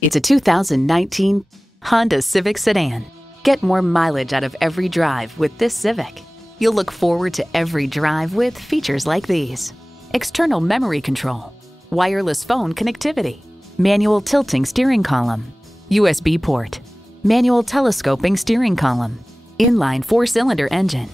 It's a 2019 Honda Civic Sedan. Get more mileage out of every drive with this Civic. You'll look forward to every drive with features like these external memory control, wireless phone connectivity, manual tilting steering column, USB port, manual telescoping steering column, inline four cylinder engine,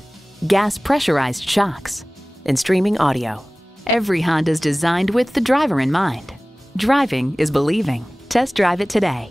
gas pressurized shocks, and streaming audio. Every Honda is designed with the driver in mind. Driving is believing. Test drive it today.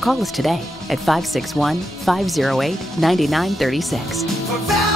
Call us today at 561 508 9936.